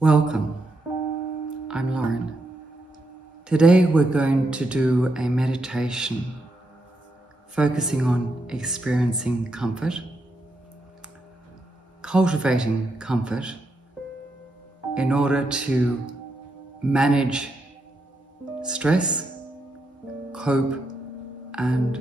Welcome. I'm Lauren. Today we're going to do a meditation focusing on experiencing comfort, cultivating comfort in order to manage stress, cope, and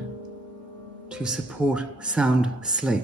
to support sound sleep.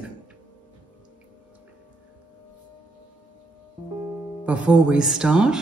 Before we start,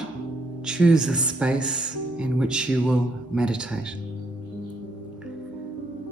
choose a space in which you will meditate.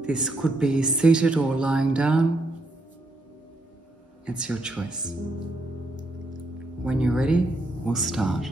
This could be seated or lying down. It's your choice. When you're ready, we'll start.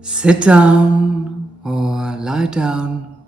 Sit down or lie down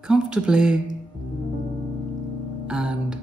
comfortably and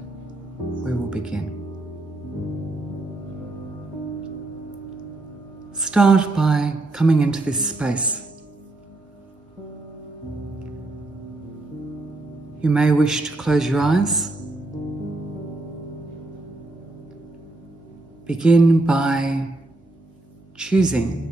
we will begin. Start by coming into this space. You may wish to close your eyes. Begin by choosing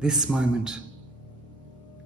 this moment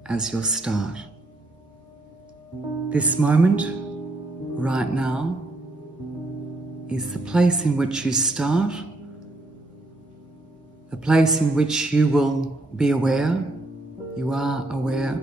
as your start. This moment, right now, is the place in which you start the place in which you will be aware, you are aware,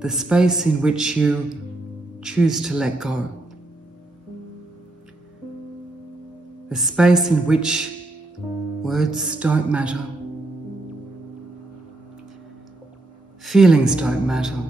the space in which you choose to let go, the space in which words don't matter, feelings don't matter,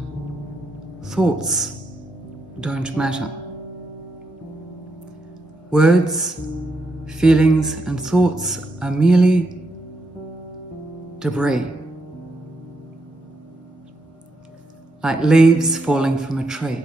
thoughts don't matter. Words Feelings and thoughts are merely debris, like leaves falling from a tree.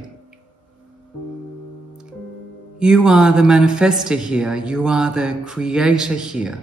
You are the manifester here, you are the creator here.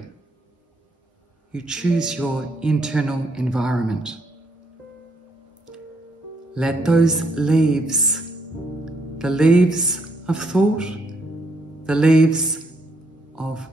You choose your internal environment. Let those leaves, the leaves of thought, the leaves of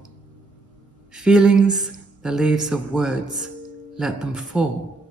feelings, the leaves of words, let them fall.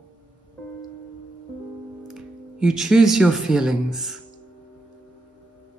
You choose your feelings.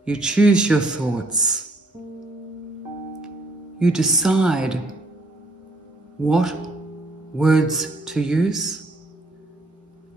You choose your thoughts. You decide what words to use.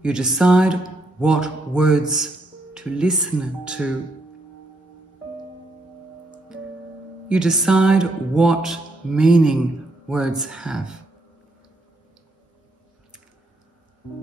You decide what words to listen to you decide what meaning words have.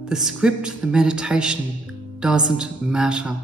The script, the meditation doesn't matter.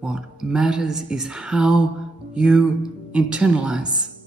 What matters is how you internalize.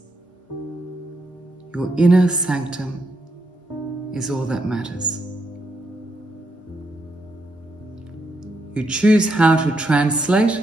Your inner sanctum is all that matters. You choose how to translate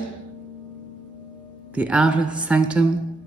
the outer sanctum,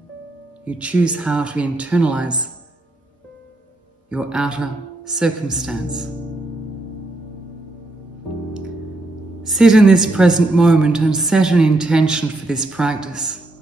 you choose how to internalize your outer circumstance. Sit in this present moment and set an intention for this practice.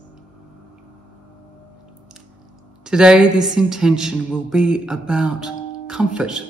Today, this intention will be about comfort.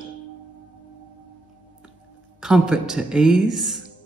Comfort to ease,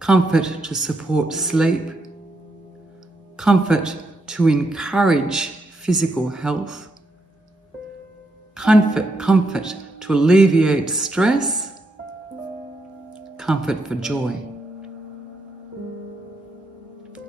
comfort to support sleep, comfort to encourage physical health, comfort, comfort to alleviate stress, comfort for joy.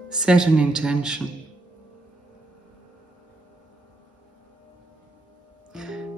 Set an intention.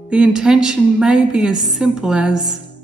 The intention may be as simple as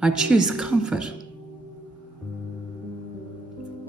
I choose comfort.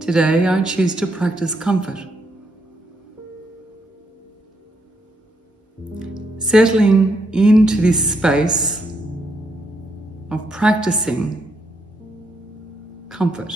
Today I choose to practice comfort. Settling into this space of practicing comfort.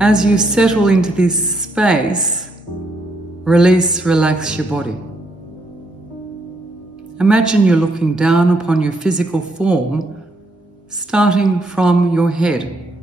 As you settle into this space, release, relax your body. Imagine you're looking down upon your physical form, starting from your head.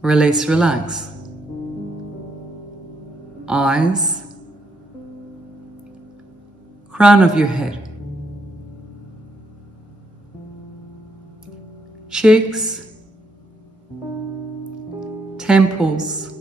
Release, relax. Eyes, crown of your head, cheeks, temples,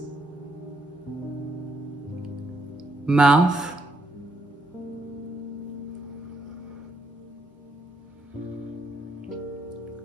mouth,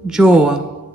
jaw,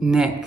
neck.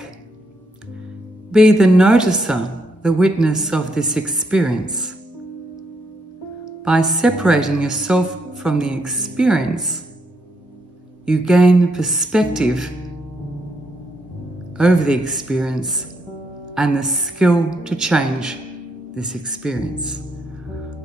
Be the noticer, the witness of this experience. By separating yourself from the experience, you gain perspective over the experience and the skill to change this experience.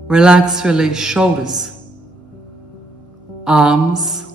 Relax, release shoulders, arms,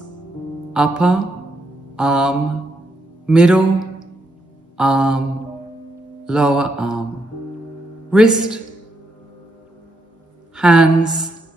upper, arm, middle, arm, lower arm, wrist, hands,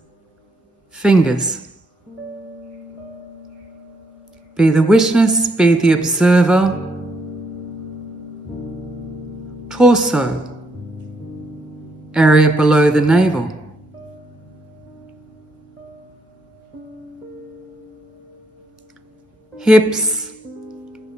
fingers. Be the witness, be the observer. Torso, area below the navel. Hips,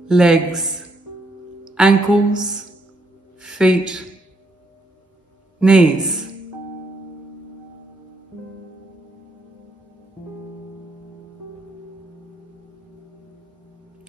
legs, ankles, feet, knees.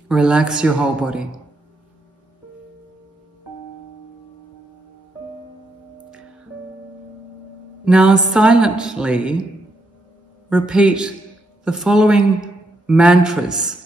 Relax your whole body. Now silently repeat the following mantras.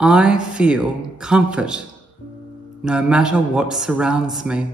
I feel comfort no matter what surrounds me.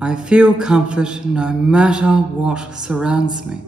I feel comfort no matter what surrounds me.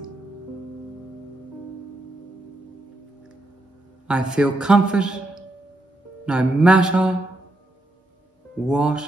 I feel comfort no matter what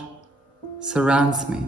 surrounds me.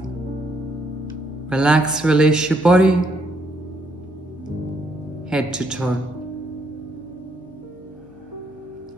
Relax, release your body, head to toe,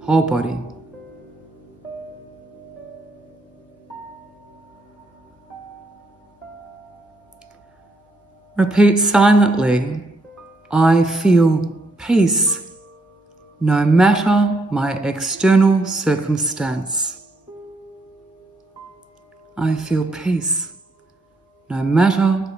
whole body. Repeat silently, I feel peace no matter my external circumstance. I feel peace, no matter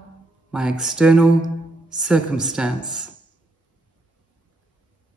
my external circumstance.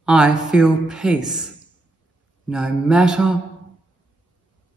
I feel peace, no matter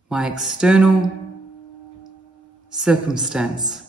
my external circumstance.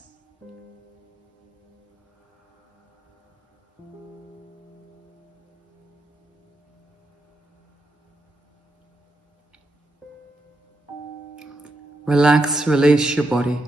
Relax, release your body.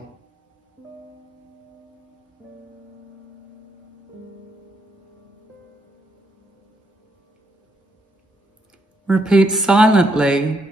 Repeat silently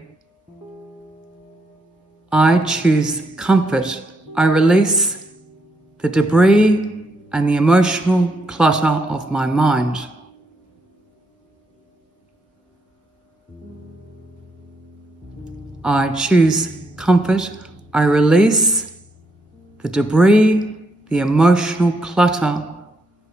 I choose comfort. I release the debris and the emotional clutter of my mind. I choose comfort, I release the debris, the emotional clutter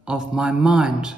of my mind.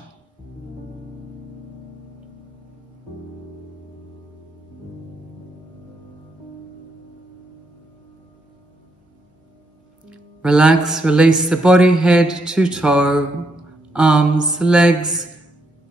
Relax, release the body, head to toe, arms, legs,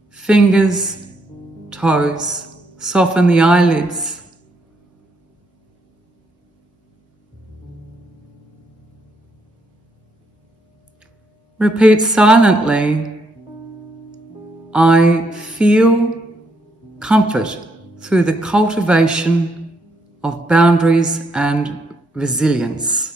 fingers, toes. Soften the eyelids. Repeat silently, I feel comfort through the cultivation of boundaries and resilience.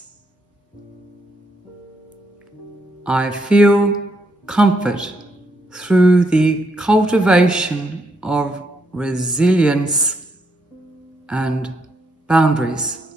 I feel comfort through the cultivation of resilience and boundaries.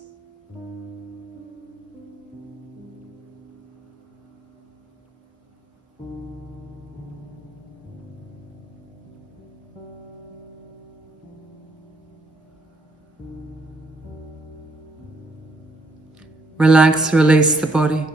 Relax, release the body.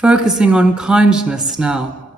Focusing on kindness now.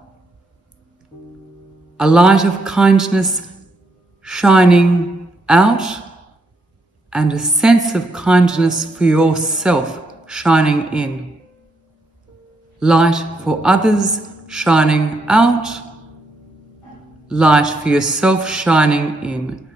A light of kindness shining out and a sense of kindness for yourself shining in. Light for others shining out. Light for yourself shining in.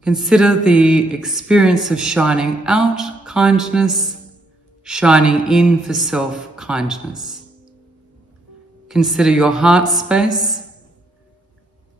Consider the experience of shining out kindness, shining in for self kindness. Consider your heart space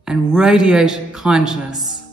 and radiate kindness.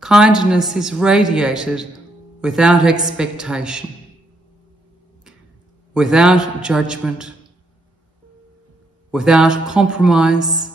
Kindness is radiated without expectation, without judgment, without compromise.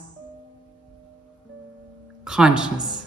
Kindness.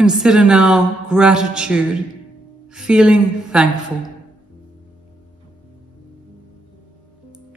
Consider now gratitude, feeling thankful.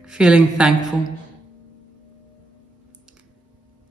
Feeling thankful.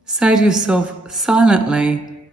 Say to yourself silently,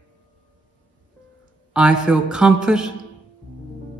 I feel comfort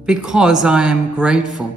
because I am grateful.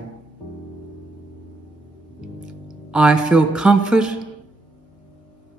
I feel comfort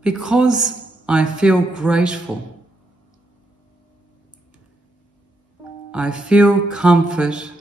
because I feel grateful. I feel comfort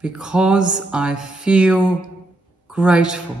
because I feel grateful.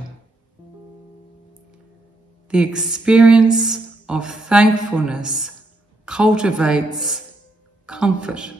The experience of thankfulness cultivates comfort.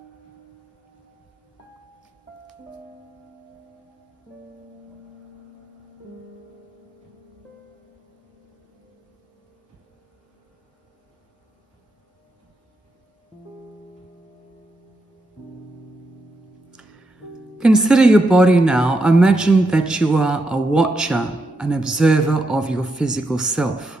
Consider your body now. Imagine that you are a watcher, an observer of your physical self.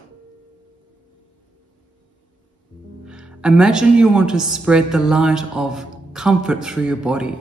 Imagine you want to spread the light of comfort through your body.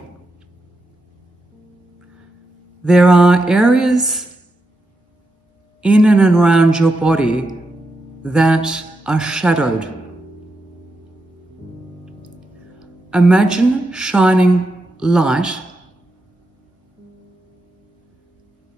There are areas in and around your body that are shadowed. Imagine shining light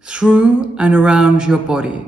through and around your body.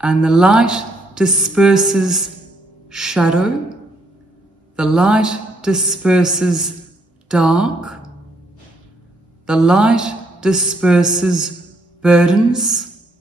And the light disperses shadow, the light disperses dark, the light disperses burdens,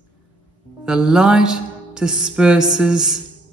the light disperses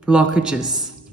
blockages.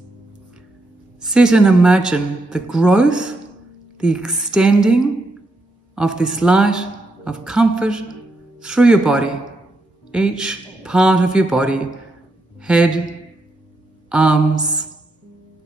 Sit and imagine the growth, the extending of this light of comfort through your body, each part of your body, head, arms,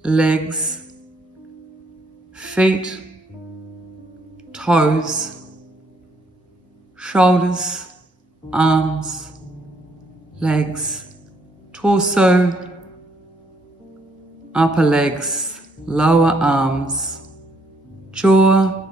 legs, feet, toes, shoulders, arms, legs, torso, upper legs, lower arms, jaw,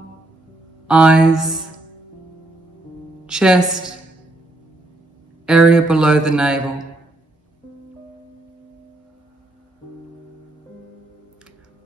eyes, chest, area below the navel.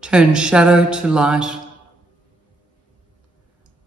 Turn shadow to light.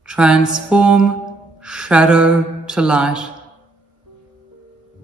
Transform shadow to light.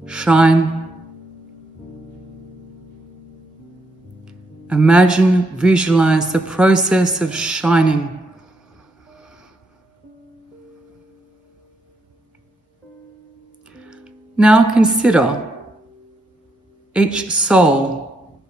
Shine. Imagine, visualize the process of shining Now consider each soul.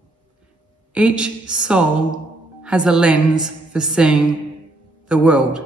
Each soul has a lens for seeing the world.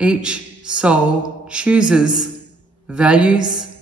Each soul chooses values,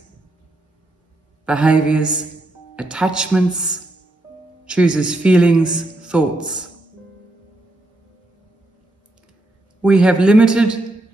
behaviors, attachments, chooses feelings, thoughts. We have limited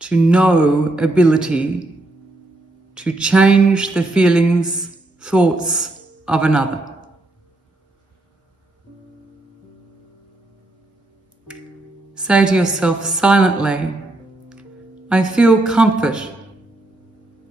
to no ability to change the feelings, thoughts of another. Say to yourself silently, I feel comfort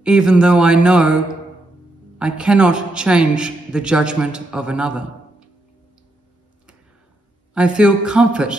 even though I know I cannot change the judgment of another. I feel comfort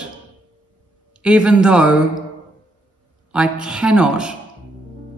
even though I cannot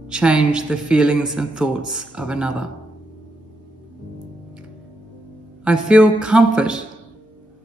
change the feelings and thoughts of another. I feel comfort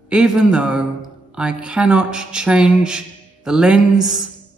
even though I cannot change the lens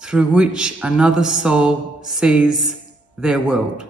through which another soul sees their world.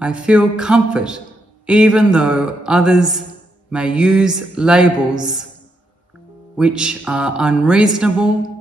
I feel comfort even though others may use labels which are unreasonable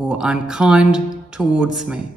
or unkind towards me.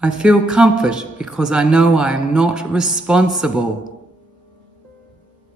I feel comfort because I know I am not responsible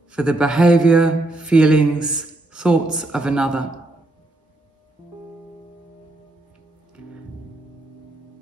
for the behavior, feelings, thoughts of another.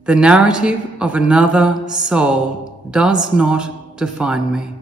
The narrative of another soul does not define me.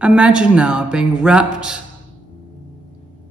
Imagine now being wrapped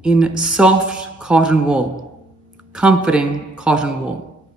in soft cotton wool, comforting cotton wool.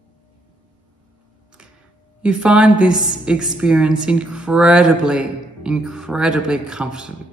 You find this experience incredibly, incredibly comfortable,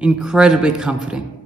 incredibly comforting.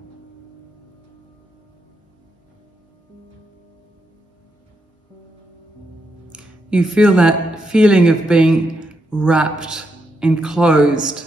You feel that feeling of being wrapped, enclosed,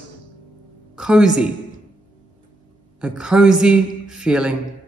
cozy, a cozy feeling.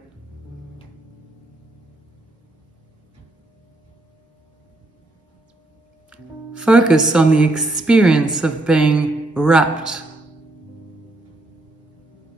Focus on the experience of being wrapped,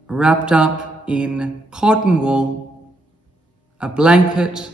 wrapped up in cotton wool, a blanket,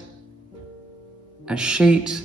a sheet,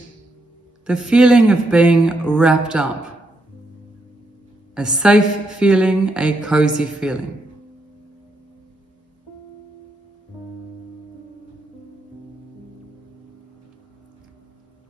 the feeling of being wrapped up, a safe feeling, a cozy feeling.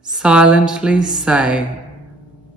Silently say,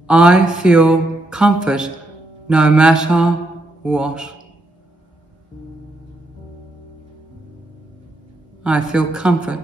I feel comfort no matter what. I feel comfort.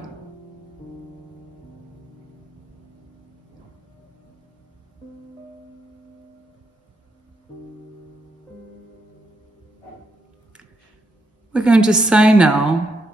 Going to say now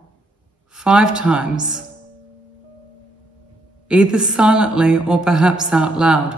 five times, either silently or perhaps out loud,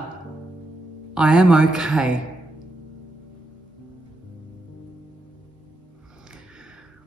I am okay.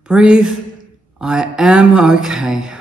Breathe, I am okay.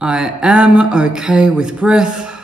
I am okay with breath.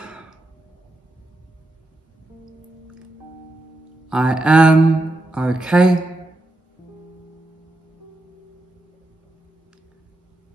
I am okay.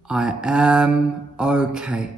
I am okay.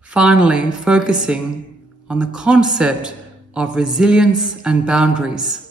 Finally, focusing on the concept of resilience and boundaries.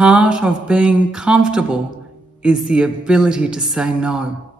Part of being comfortable is the ability to say no.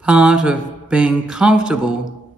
Part of being comfortable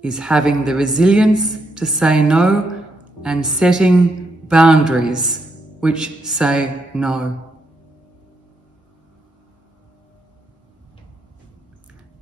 is having the resilience to say no and setting boundaries which say no.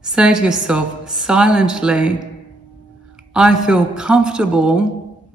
Say to yourself silently, I feel comfortable.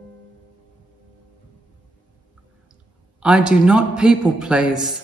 I do not people please.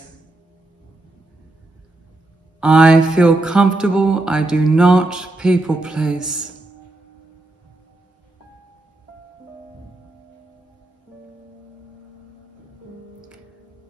I feel comfortable. I do not people please.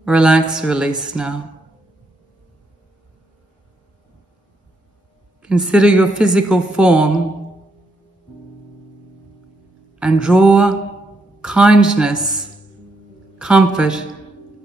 Relax, release now. Consider your physical form and draw kindness, comfort,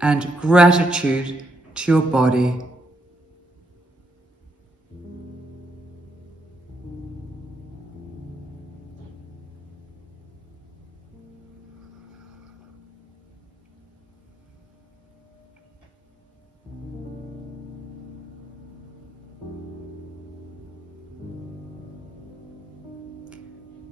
and gratitude to your body.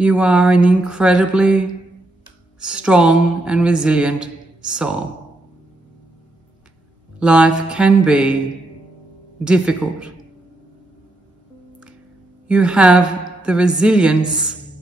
You are an incredibly strong and resilient soul. Life can be difficult. You have the resilience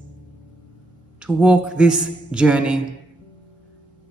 to walk this journey.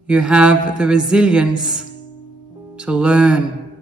You have the resilience to learn.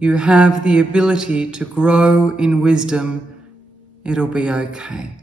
You have the ability to grow in wisdom It'll be okay.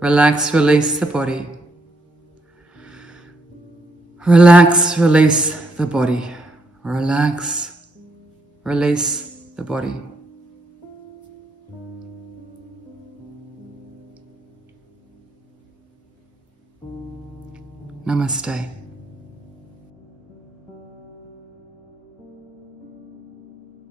Relax, release the body. Relax, release the body. Relax, release the body. Namaste.